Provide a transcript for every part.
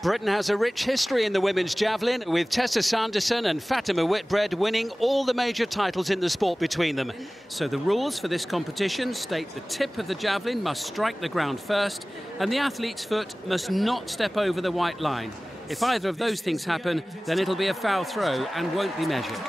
Britain has a rich history in the women's javelin, with Tessa Sanderson and Fatima Whitbread winning all the major titles in the sport between them. So the rules for this competition state the tip of the javelin must strike the ground first, and the athlete's foot must not step over the white line. If either of those things happen, then it'll be a foul throw and won't be measured.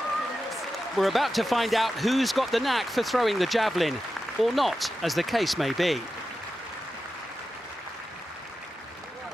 We're about to find out who's got the knack for throwing the javelin, or not, as the case may be.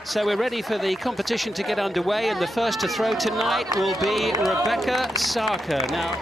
So we're ready for the competition to get underway, and the first to throw tonight will be Rebecca Sarker. Now,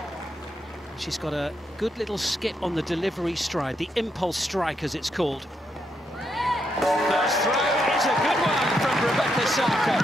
she's got a good little skip on the delivery stride, the impulse strike as it's called. First throw is a good one from Rebecca Sarker.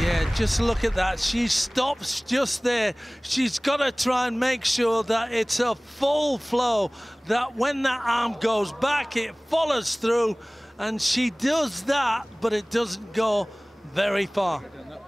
Yeah, just look at that. She stops just there. She's got to try and make sure that it's a full flow, that when that arm goes back, it follows through and she does that, but it doesn't go very far.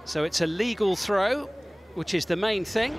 So it's a legal throw, which is the main thing.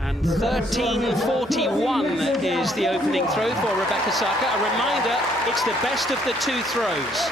And 13.41 is the opening throw for Rebecca Sarker. A reminder, it's the best of the two throws.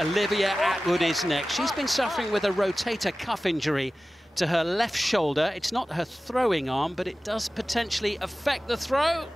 Olivia Attwood is next. She's been suffering with a rotator cuff injury to her left shoulder. It's not her throwing arm, but it does potentially affect the throw.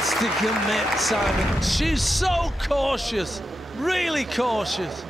Needs to commit, Simon. She's so cautious, really cautious.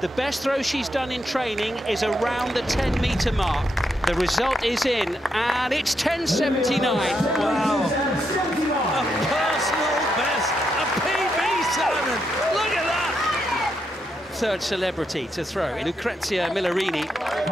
The best throw she's done in training is around the 10-metre mark. The result is in, and it's 10.79. Wow. A personal best, a PB, Simon. Look at that. Third celebrity to throw, Lucrezia Millarini.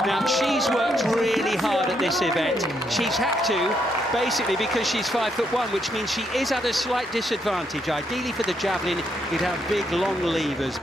Now, she's worked really hard this event. She's had to basically because she's five foot one, which means she is at a slight disadvantage. Ideally for the javelin, you'd have big, long levers.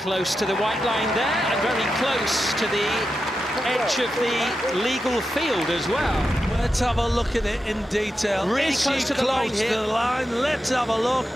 Close to the white line there, and very close to the edge of the legal field as well. Let's have a look at it in detail. Really is close to the line to the line? Let's have a look.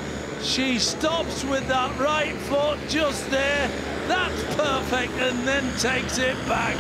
She stops with that right foot just there. That's perfect, and then takes it back.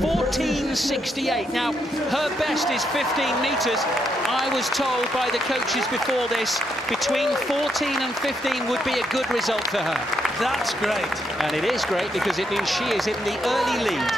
14.68. Now, her best is 15 metres. I was told by the coaches before this, between 14 and 15 would be a good result for her. That's great. And it is great because it means she is in the early lead.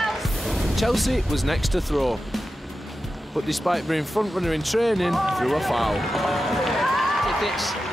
Chelcee was next to throw, but despite being front runner in training, threw a foul. If it's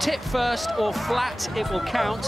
tip first or flat, it will count.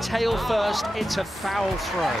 Tail first, it's a foul throw.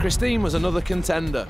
Christine was another contender,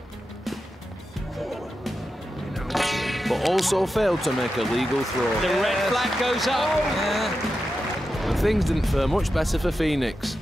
but also failed to make a legal throw. The red flag goes up. Oh. Yeah. And things didn't fare much better for Phoenix.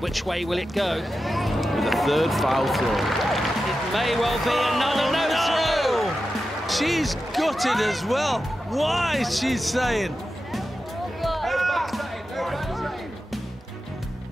Which way will it go? With a third foul throw. It may well be another no, no throw. She's gutted as well. Why, she's saying.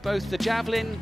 Both the javelin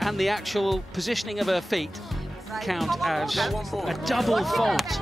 and the actual positioning of her feet count as a double fault.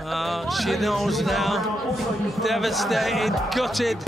Uh, she knows now. Devastated, gutted.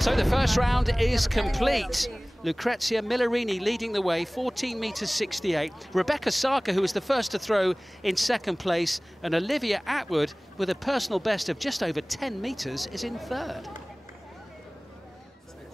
So the first round is complete. Lucrezia Millarini leading the way, 14 metres 68. Rebecca Sarker, who was the first to throw, in second place. And Olivia Attwood, with a personal best of just over 10 metres, is in third.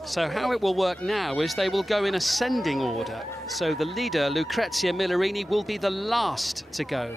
So how it will work now is they will go in ascending order. So the leader, Lucrezia Millarini, will be the last to go.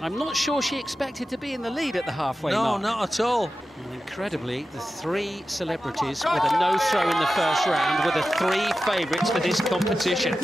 I'm not sure she expected to be in the lead at the halfway no, mark. No, not at all. And incredibly, the three celebrities with a no-throw in the first round were the three favourites for this competition.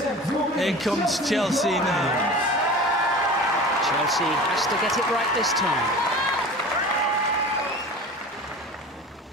Here comes Chelcee now. Chelcee has to get it right this time.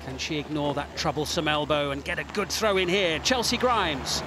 Can she ignore that troublesome elbow and get a good throw in here? Chelcee Grimes.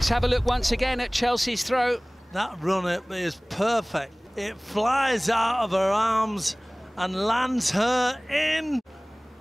Let's have a look once again at Chelcee's throw. That run is perfect. It flies out of her arms and lands her in,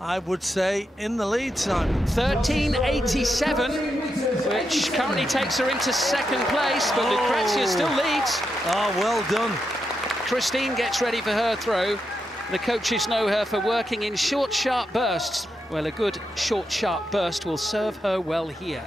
I would say, in the lead time. 13.87, which currently takes her into second place, but oh. Lucrezia still leads. Oh, well done. Christine gets ready for her throw. The coaches know her for working in short, sharp bursts. Well, a good short, sharp burst will serve her well here.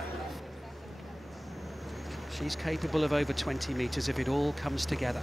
She's capable of over 20 metres if it all comes together.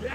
Did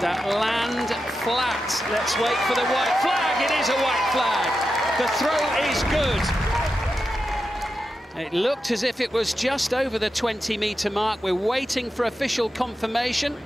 that land flat? Let's wait for the white flag. It is a white flag. The throw is good. It looked as if it was just over the 20 metre mark. We're waiting for official confirmation.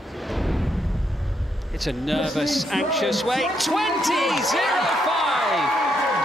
It's a nervous, anxious wait. 20 0 5.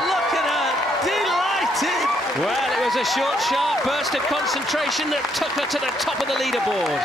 Look at her, delighted. Well, was a short, sharp burst of concentration that took her to the top of the leaderboard.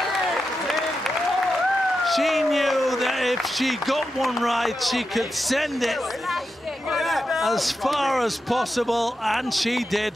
She knew that if she got one right, she could send it as far as possible, and she did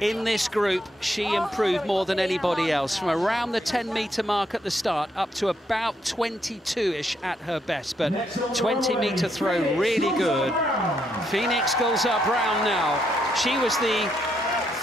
in this group, she improved more than anybody else, from around the 10-metre mark at the start up to about 22-ish at her best. But 20-metre throw, really good. Phoenix goes up round now. She was the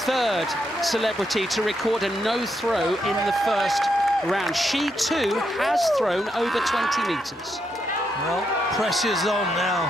third celebrity to record a no-throw in the first round. She, too, has thrown over 20 metres. Well, pressure's on now.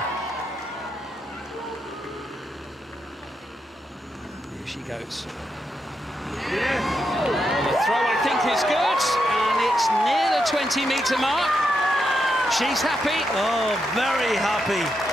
Here she goes. The throw, I think, is good, and it's near the 20-metre mark. She's happy. Oh, very happy.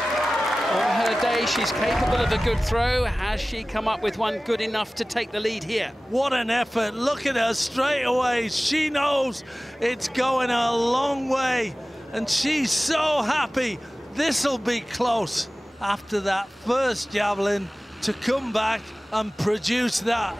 On her day, she's capable of a good throw. Has she come up with one good enough to take the lead here? What an effort. Look at her straight away. She knows it's going a long way, and she's so happy. This'll be close after that first javelin to come back and produce that.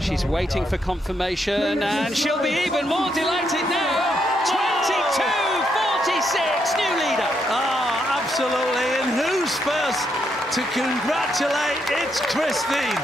She's waiting for confirmation, and she'll be even more delighted now. 22-46, new leader. Ah, absolutely. First to congratulate? It's Christine.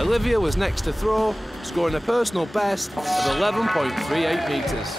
Olivia was next to throw, scoring a personal best of 11.38 metres.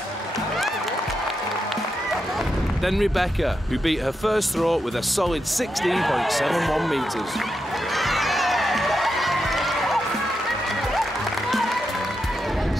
Then Rebecca, who beat her first throw with a solid 16.71 metres.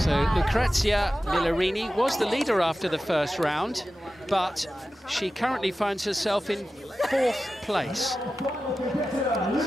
So Lucrezia Millarini was the leader after the first round, but she currently finds herself in fourth place.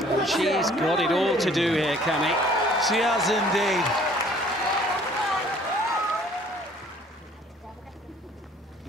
So she's got it all to do here, Kammy. She has indeed.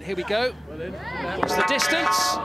Here we go. What's the distance?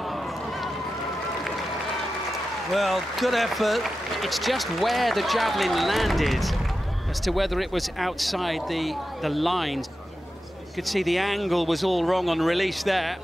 Well, good effort. It's just where the javelin landed as to whether it was outside the, the line. You could see the angle was all wrong on release there.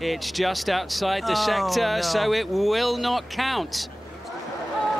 It's just outside the oh, sector, no. so it will not count.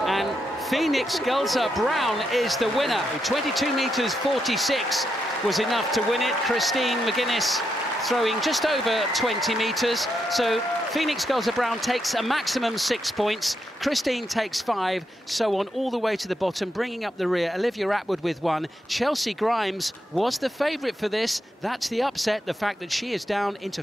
And Phoenix Gulzar-Brown is the winner. 22 metres 46 was enough to win it. Christine McGuinness throwing just over 20 metres. So Phoenix Gulzar-Brown takes a maximum six points. Christine takes five. So on all the way to the bottom, bringing up the rear. Olivia Attwood with one. Chelcee Grimes was the favourite for this. That's the upset, the fact that she is down into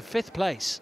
fifth place.